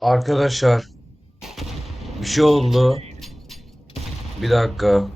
Arkadaşlar bir şey oldu. Bir dakika.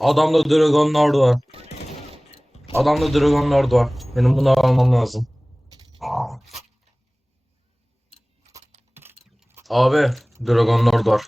Adamda Dragon Lord var. Adamda Dragon Lord var. Benim bunu almam lazım. Abi Dragon Lord var.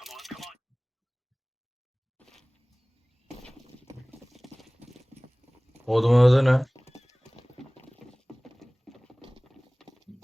Odumun adı ne?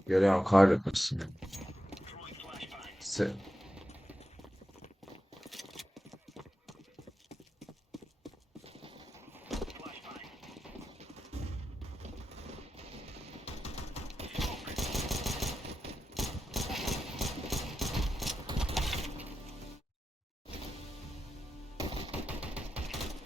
Geliyorum kahretmesin. Se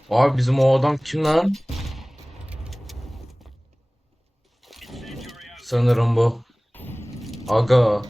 Abi bizim o adam kim lan? Sanırım bu. Aga.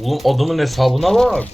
Oğlum adamın hesabına bak.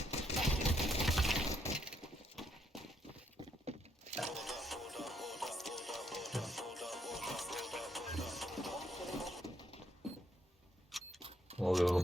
Oluyor?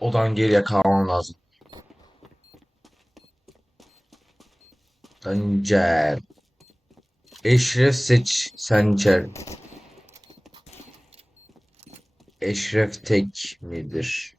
Odan geriye kalmam lazım. Sancar. Eşref seç Sancar. Eşref tek midir?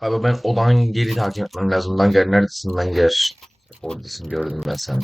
Abi ben odan geri takip etmem lazım. Lan gel neredesin lan gel. Oradasın gördüm ben seni.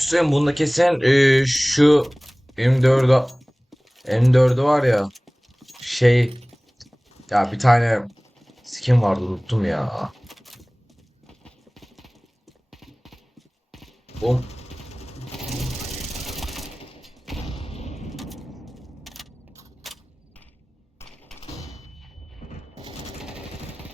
Hüseyin bunda kesin e, şu M4'ü M4'ü var ya şey ya bir tane skin vardı unuttum ya. Oğlum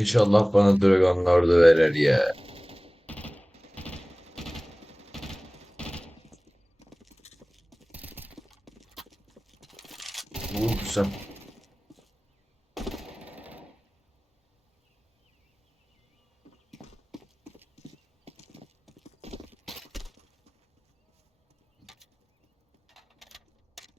inşallah bana Dragon Lord'u verir ya. Bu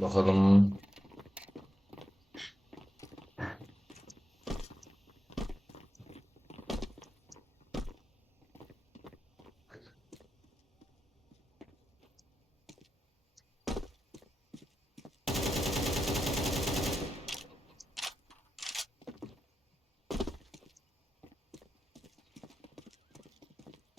Bakalım.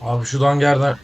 Abi şuradan gerden.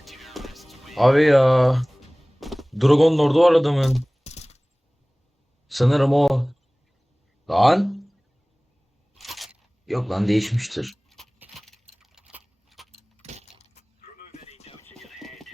Abi ya. Dragon Lord'u var adamın. Sanırım o. Lan. Yok lan değişmiştir.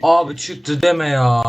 Abi çıktı deme ya.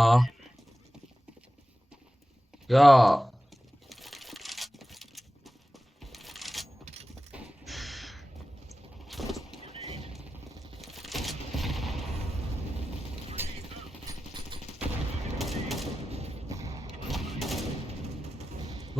Ya.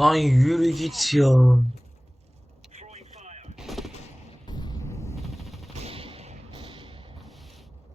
Lan yürü git ya.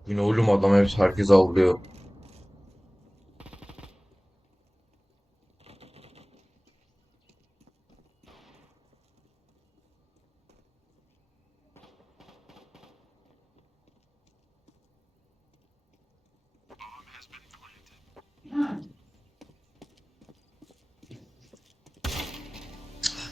Yine oğlum adam hep herkes avlıyor.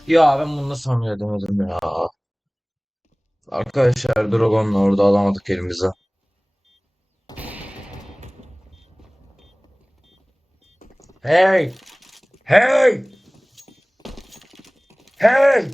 Ya ben bunu nasıl hamle edemedim ya. Arkadaşlar Dragon'la orada alamadık elimize. Hey! Hey! Hey!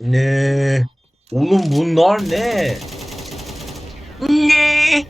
Ne? Oğlum bunlar ne? Ne?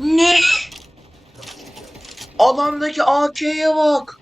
Ne? Adamdaki AK'ye bak.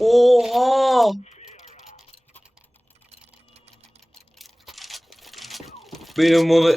Oha! Benim bunu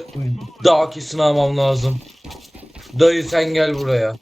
daha kesin almam lazım. Dayı sen gel buraya.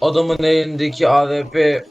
Adamın elindeki AWP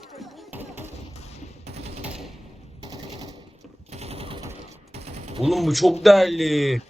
Oğlum bu çok değerli.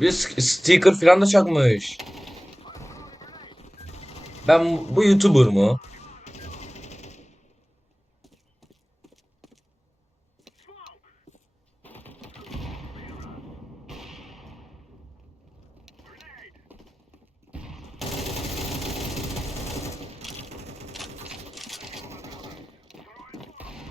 Bir st- sticker falan da çakmış. Ben bu YouTuber mu?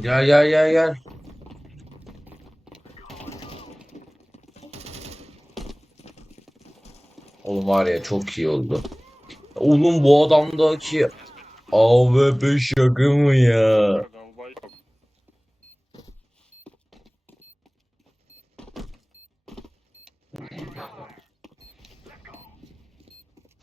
Gel gel gel gel. var ya çok iyi oldu. Oğlum bu adamdaki AWP şaka mı ya?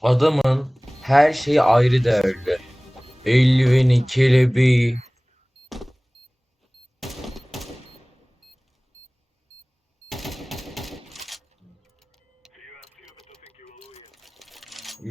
Adamın her şeyi ayrı değerli. Eldiveni, kelebeği,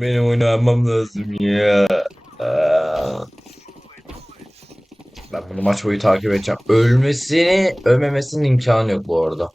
Benim oynamam lazım ya. Ben bunu maç boyu takip edeceğim. Ölmesini, ölmemesinin imkanı yok bu arada.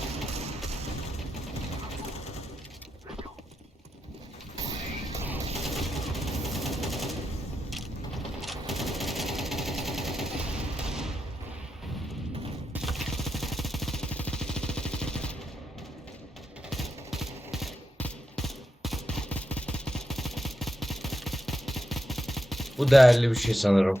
Bu değerli bir şey sanırım.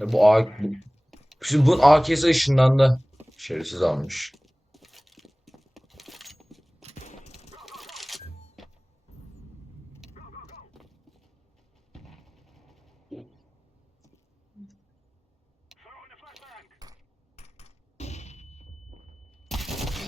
Ve bu A... bu- Şimdi bunun AK'si ışınlandı. Şerefsiz almış.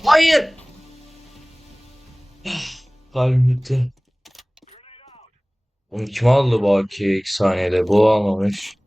Hayır! Kalbim bitti. Oğlum kim aldı AK'yi 2 saniyede? Bu almamış.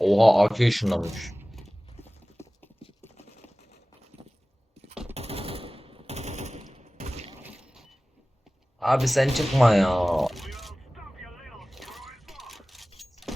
Oha AK ışınlanmış. Abi sen çıkma ya.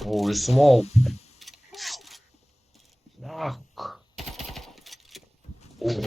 Holy smoke.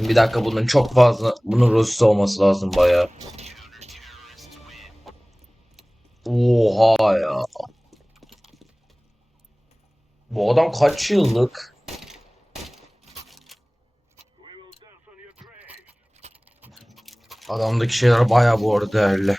Bir dakika bunun çok fazla bunun rosisi olması lazım bayağı. Oha ya. Bu adam kaç yıllık? Adamdaki şeyler bayağı bu arada değerli.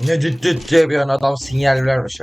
Ne ciddi diye bir an adam sinyal vermiş.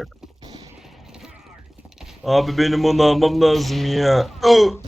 Abi benim onu almam lazım ya. Ih!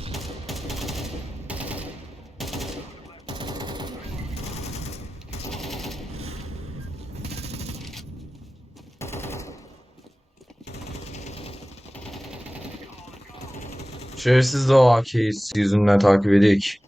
Şerefsiz de o AK'yi yüzünden takip edik.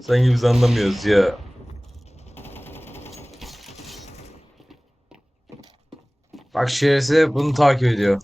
Sanki biz anlamıyoruz ya. Bak şerefsiz bunu takip ediyor.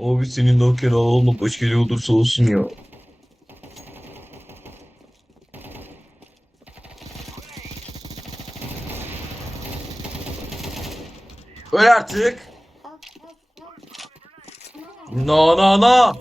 Abi senin Nokia'nı alalım başka ne olursa olsun ya. Öl artık. No no no.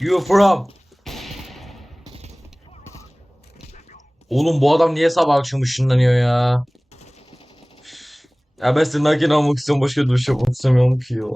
You from? Oğlum bu adam niye sabah akşam ışınlanıyor ya? Ya ben senin hakkını almak istiyorum. Başka bir şey yapmak istemiyorum ki ya.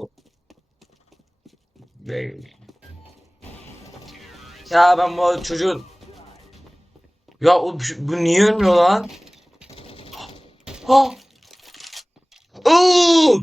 Ya ben bu çocuğun... Ya o, bu niye ölmüyor lan? Ha! Iıı!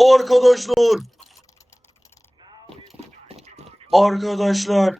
Arkadaşlar! Arkadaşlar!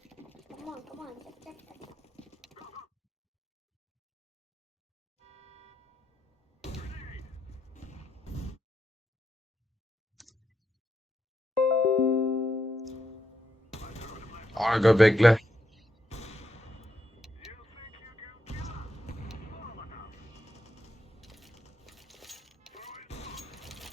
Aga bekle.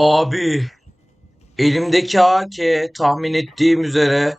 Abi, elimdeki AK tahmin ettiğim üzere.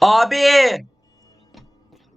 Abi!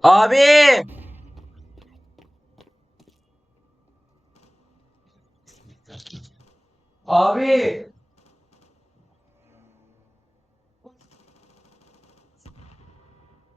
Abi! Abi!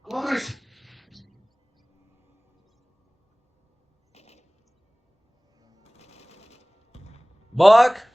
Konuş. Bak.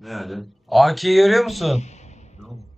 Nerede? AK'yi görüyor musun?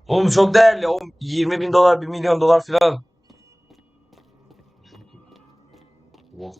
Oğlum çok değerli. Oğlum 20 bin dolar, 1 milyon dolar falan. Wow.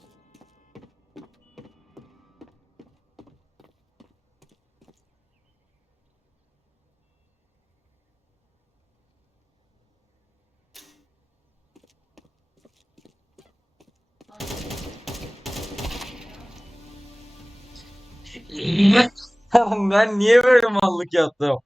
Ben niye böyle mallık yaptım?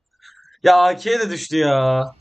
Ya AK de düştü ya.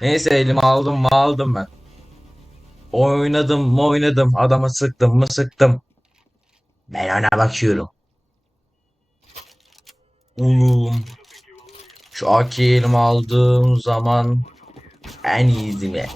Neyse elime aldım mı aldım ben. Oynadım mı oynadım. Adama sıktım mı sıktım. Ben ona bakıyorum. Oğlum. Şu AK'yi elime aldığım zaman en iyisi mi?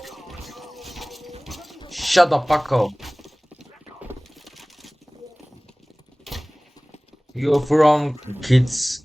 Shut the fuck. You're from kids.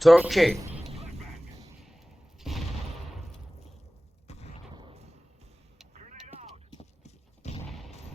Turkey.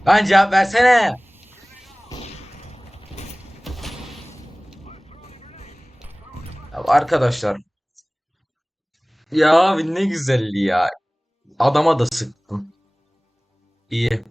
Lan cevap versene. Ya arkadaşlar. Ya ne güzelliği ya. Adama da sıktım. İyi.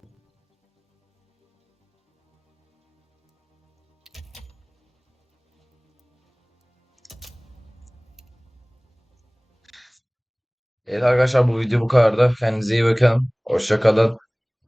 Evet arkadaşlar bu video bu kadardı. Kendinize iyi bakın. Hoşça kalın.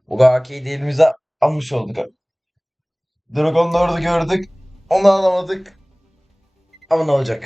Bu da AK'yi de elimize almış olduk. Dragon Lord'u gördük. Onu alamadık. Ama ne olacak?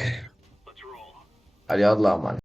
Hadi Allah'a emanet.